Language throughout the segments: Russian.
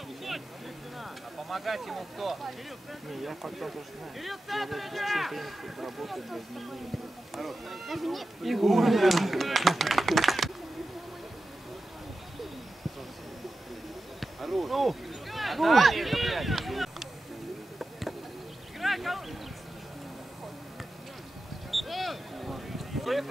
А помогать ему кто? Не, я фактор тоже знаю. Я вот с чем тренинг работаю для изменений. Ну,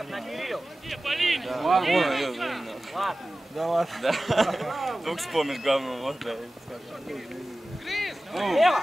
давай, на Кирилл. Ладно, Ладно. Да ладно. Вдруг вспомнишь главную вот, да. Лево.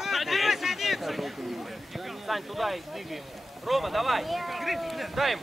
Сань, туда и двигай ему. Рома, давай. Дай ему.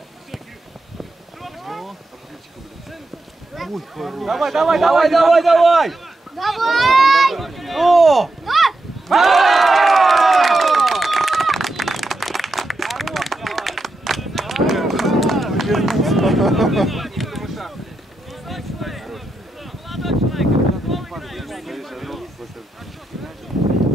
Давай, давай, давай, давай, давай! Давай! О!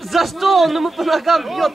За что он ему по ногам бьет?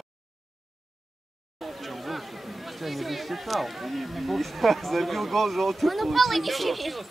Забил гол желтый. Он упал и не шевелится.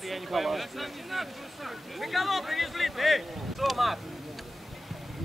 Мы кого привезли, ты? Что, Макс?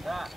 Да.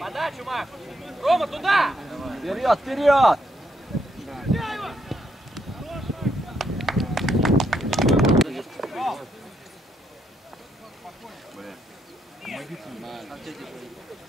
Подачу, Макс. Рома, туда! Вперед, вперед!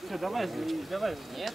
Все, давай, давай. Нет?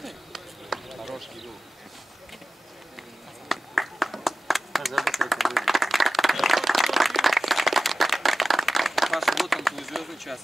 Паша, вот он твой звездный час.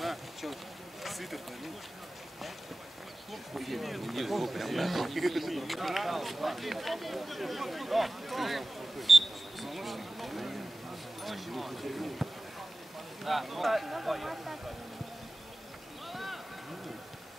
На, чё, сытый ну. Прям, да.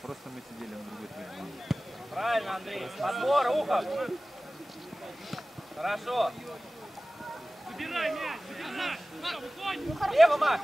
Просто мы сидели на другой трибуне. Правильно, Андрей. Подбор, ухо. Хорошо. Ну хорошо, Лево, Макс.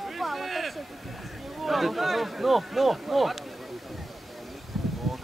Ну, ну, ну! О,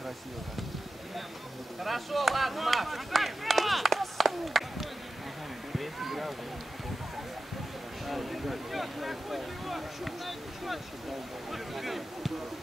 красиво. Хорошо, ладно, Макс.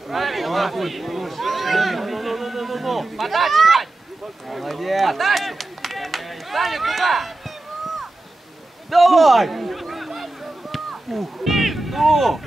Правильно. Ну-ну-ну-ну-ну! Подачу, Вань. Молодец! Подачу. Саня, куда? Давай! Ух! Ну!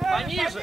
Пониже.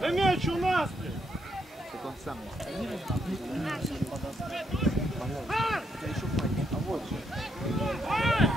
Да мяч у нас, блядь! Так он сам.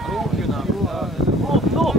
Руки нам. Ну, ну!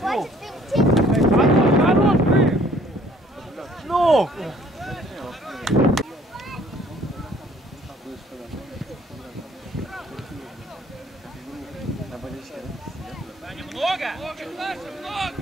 Хватит ты уйти. Ну! Много? Много, много.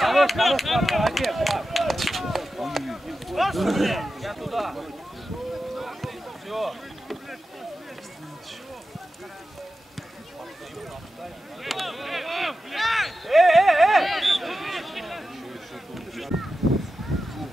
Хорош, хорош, молодец, Нашу, блядь! Я туда. Все.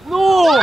Ну!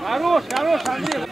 Хорош, хорош, Андрей.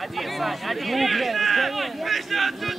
Один, Сань, один.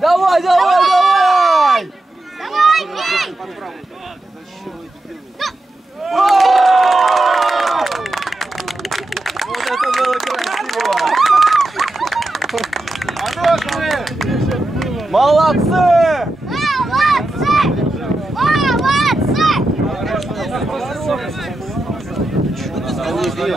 Давай, давай, давай! Давай, бей! Вот это было красиво! Молодцы! Молодцы!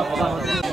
Молодцы!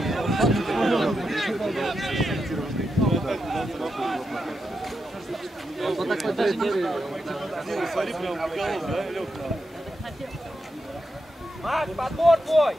Макс, подбор твой.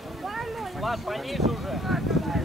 Влад, пониже уже.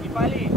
Не пали.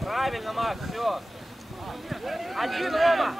Правильно, Макс, все. Один, Рома.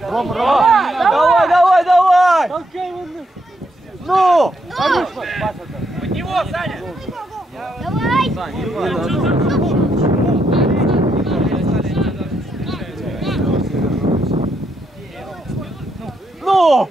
Давай, давай, давай! Ну! Под него, Саня. Давай! Ну!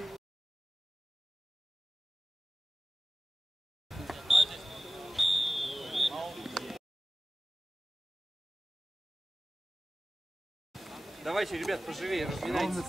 Давайте, ребят, поживее, разминайтесь.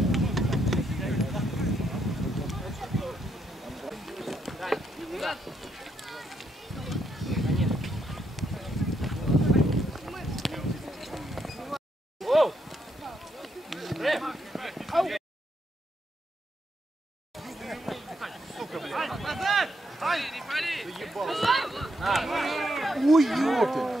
Ой, ёпты!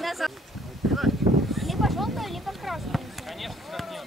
Назад. Либо желтую, либо красную. Конечно, нет.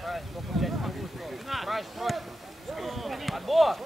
Правильно, только, блядь, в другую сторону. Правильно, проще. Отбор.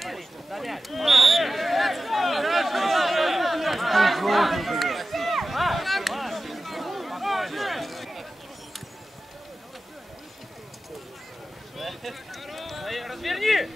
Смотри, удалять. Эй, Разверни!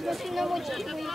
Смотри, наводчик будет.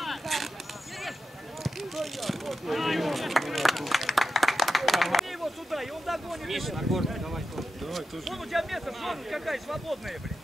Возьми его сюда, и он догонит. Миша, на горку, давай. Давай, тоже. Вон у тебя место, зона какая свободная, блин.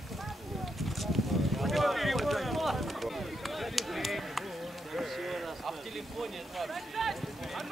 А в телефоне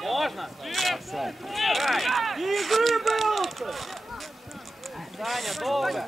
Можно? Не игры был! Саня, долго.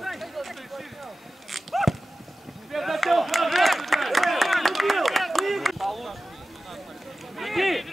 Иди!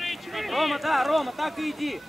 Рома, да, Рома, так и иди.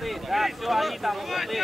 Ты, да, все, они там ты.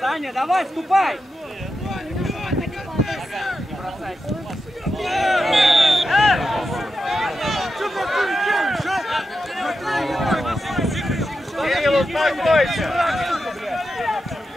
Саня, давай, вступай! Не бросайся.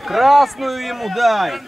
Красную ему дай!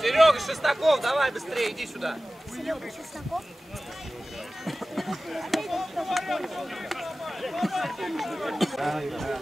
Серега Шестаков, давай быстрее, иди сюда. Серега Шестаков.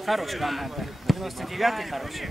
Хорошая команда. 99-й хороший.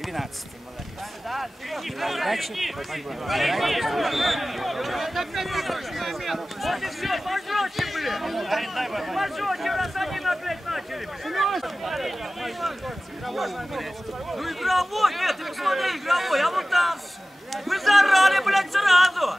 12-й молодец. Удачи. Спасибо. Вот и все, пожжете, блин! Пожжете, раз один опять начали, Ну игровой, нет, ты посмотри, игровой, а вот там. Вы зарали, блядь, сразу!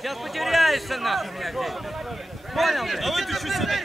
Сейчас потеряешься нахуй, блядь. Понял, блядь? Давай ты что сюда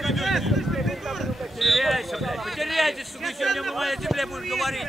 Теряешься. Миша, блядь, потеряйтесь, что вы сегодня на моей земле будешь говорить.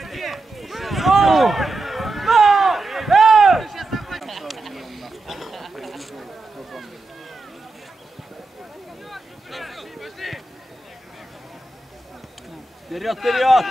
Вперед, вперед!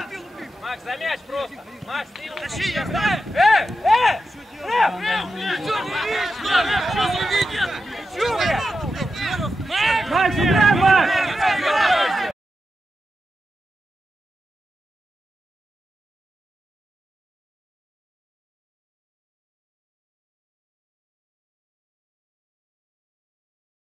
Макс, за мяч просто. Макс, ты его тащи, я знаю. Э,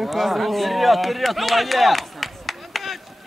э, э, Ничего не видно, ничего не видно.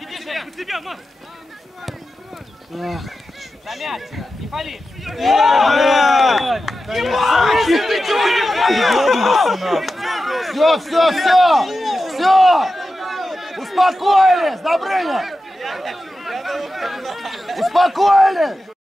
Ничего, блядь. Макс, играй, Макс! Вперед, вперед, молодец! За мяч, не пали. Все, все, все! Все! Успокоились, Добрыня! Успокоились!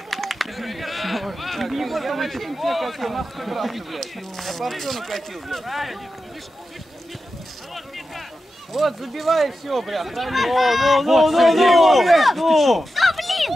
Вот, забивай и все, бля. Ну, ну, ну, ну! Ну! Да, блин!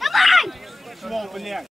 Давай! Ну, блядь.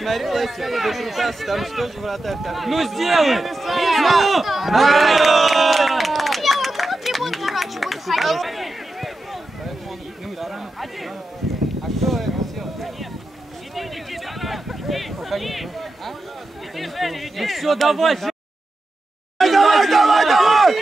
смотрел эти документации, там что же вратарь так? Ну сделай! Я вот на трибун, короче, буду ходить. Ну все, давай, Давай, давай, давай!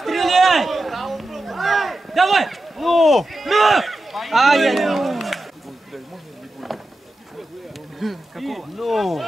стреляй! Давай! Ну! Ну! Ай-яй-яй! Ну!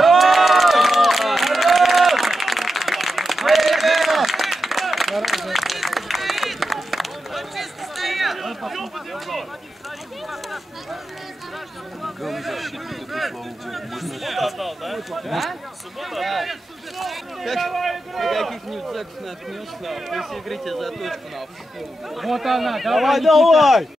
Каких-нибудь зэков наткнешь, нахуй. После игры тебе заточку, нахуй. Вот она, Давай, давай!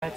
Дай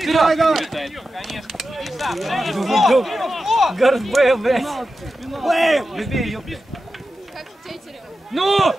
вперед! Гард Бейл, блядь. Ну!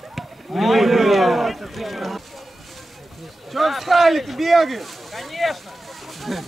Че встали, ты бегаешь?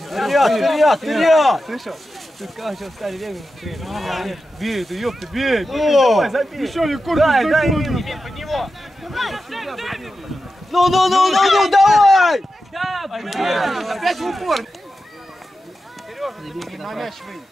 Вперед, вперед, вперед! Слышал? Сказал, что встали бегать. Бей, ты ёпта, бей! Давай, забей! Еще не куртку Дай, дай. Под него! Ну, ну, ну, ну, ну, давай! Да, блядь! Опять в упор! На мяч выйди.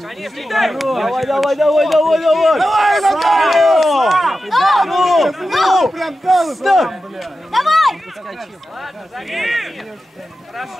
Конечно, дай! Давай, давай, давай, давай, давай! Давай, Наталья! Ну, ну, прям дал. Давай!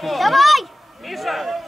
Давай! Миша!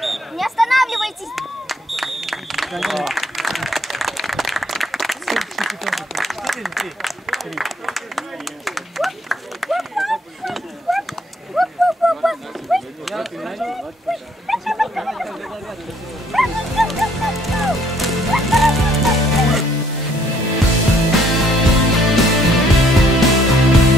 Не останавливайтесь! Я